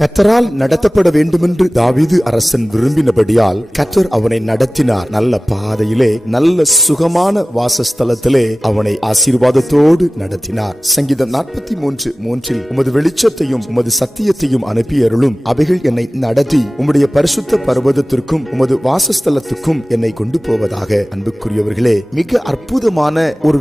கத்தரால் நடத்தப்பட வேண்டுமென்று தாவீது அரசன் விரும்பினபடியால் கத்தர் அவனை நடத்தினார். நல்ல பாதையிலே நல்ல சுகமான வாசஸ்தலத்திலே அவனை ஆசீர்வாதத்தோடு நடத்தினார். சங்கீதம் நாற்பத்தி மூன்று மூன்றில் உமது வெளிச்சத்தையும் உமது சத்தியத்தையும் அனுப்பியருளும். அவைகள் என்னை நடத்தி உம்முடைய பரிசுத்த பர்வதத்திற்கும் உமது வாசஸ்தலத்துக்கும் என்னை கொண்டு போவதாக அன்புக்குரியவர்களே மிக அற்புதமான ஒரு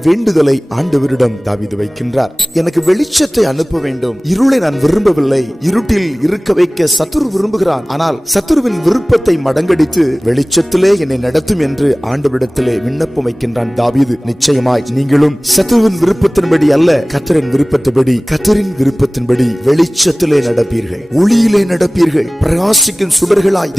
வேண்டுதலை ஆண்டவரிடம் தாவீது வைக்கின்றார். எனக்கு வெளிச்சத்தை அனுப்ப வேண்டும். இருளை நான் விரும்பவில்லை. இருட்டில் இருக்க வைக்க சத்துரு விரும்புகிறான். ஆனால் சத்துருவின் விருப்பத்தை மடங்கடித்து வெளிச்சத்திலே என்னை நடத்தும் என்று ஆண்டவரிடத்திலே விண்ணப்பம் வைக்கின்றான் தாவீது. நிச்சயமாய் நீங்களும் சத்துருவின் விருப்பத்தின்படி அல்ல கத்தரின் விருப்பத்தின்படி கத்தரின் விருப்பத்தின்படி வெளிச்சத்திலே நடப்பீர்கள். ஒளியிலே நடப்பீர்கள். பிரகாசிக்கும் சுடர்களாய்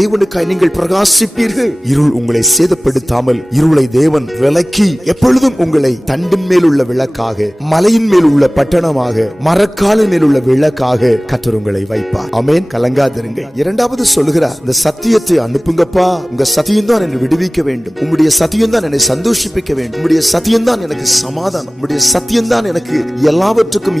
தேவனுக்காய் நீங்கள் பிரகாசிப்பீர்கள். இருள் உங்களை சேதப்படுத்தாமல் இருளை தேவன் விலக்கி எப்பொழுதும் உங்களை தண்டின் மேல் உள்ள விளக்காக மலையின் மேல் உள்ள பட்டணமாக மரக்காலின் மேல் உள்ள விளக்காக கத்தர் உங்களை வைப்பார். அமேன் கலங்காதிருங்க. இரண்டாவது சொல்லுகிறார் இந்த சத்தியத்தை அனுப்புங்கப்பா. உங்க சத்தியம் தான் என்னை விடுவிக்க வேண்டும். உங்களுடைய சத்தியம் தான் என்னை சந்தோஷிப்பிக்க வேண்டும். உங்களுடைய சத்தியம் தான் எனக்கு சமாதானம். உங்களுடைய சத்தியம் தான் எனக்கு எல்லாவற்றுக்கும்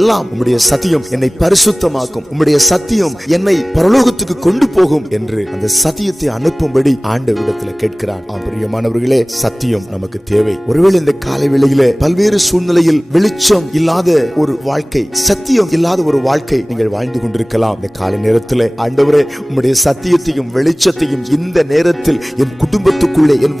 எல்லாம். உங்களுடைய சத்தியம் என்னை பரிசுத்தமாக்கும். உங்களுடைய சத்தியம் என்னை பரலோகத்துக்கு கொண்டு போகும். என்று அந்த சத்தியத்தை அனுப்பும்படி ஆண்ட விடத்துல கேட்கிறான் பிரியமானவர்களே சத்தியம் நமக்கு தேவை. ஒருவேளை இந்த காலை வேளையில பல்வேறு சூழ்நிலையில் வெளிச்சம் இல்லாத ஒரு வாழ்க்கை சத்தியம் இல்லாத ஒரு வாழ்க்கை நீங்கள் வாழ்ந்து கொண்டிருக்கலாம். இந்த கால நேரத்தில் ஆண்டவரே உம்முடைய சத்தியத்தையும் வெளிச்சத்தையும் இந்த நேரத்தில் என் குடும்பத்துக்குள்ளே என்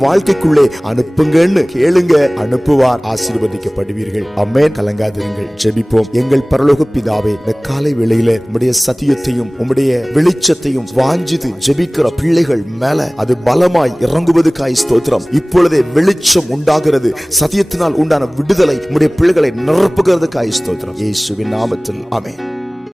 வாழ்க்கைக்குள்ளே அனுப்புங்கன்னு கேளுங்க அனுப்புவார் ஆசீர்வதிக்கப்படுவீர்கள். அம்மேன். கலங்காதிருங்கள். ஜெபிப்போம். எங்கள் பரலோக பிதாவே இந்த காலை வேளையில உம்முடைய சத்தியத்தையும் உம்முடைய வெளிச்சத்தையும் வாஞ்சித்து ஜெபிக்கிற பிள்ளைகள் மேல அது பலமாய் இறங்குவதுக்காய் ஸ்தோத்திரம். இப்பொழுதே வெளிச்சம் உண்டாகிறது. சத்தியத்தினால் உண்டான விடுதலை உம்முடைய பிள்ளைகளை நிரப்புகிறதுக்காய் ஸ்தோத்திரம். இயேசுவின் நாமத்தில். அமேன்.